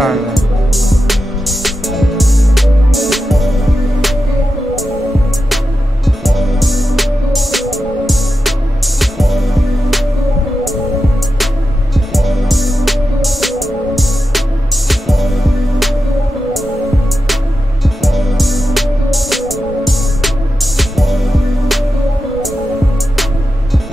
Bang.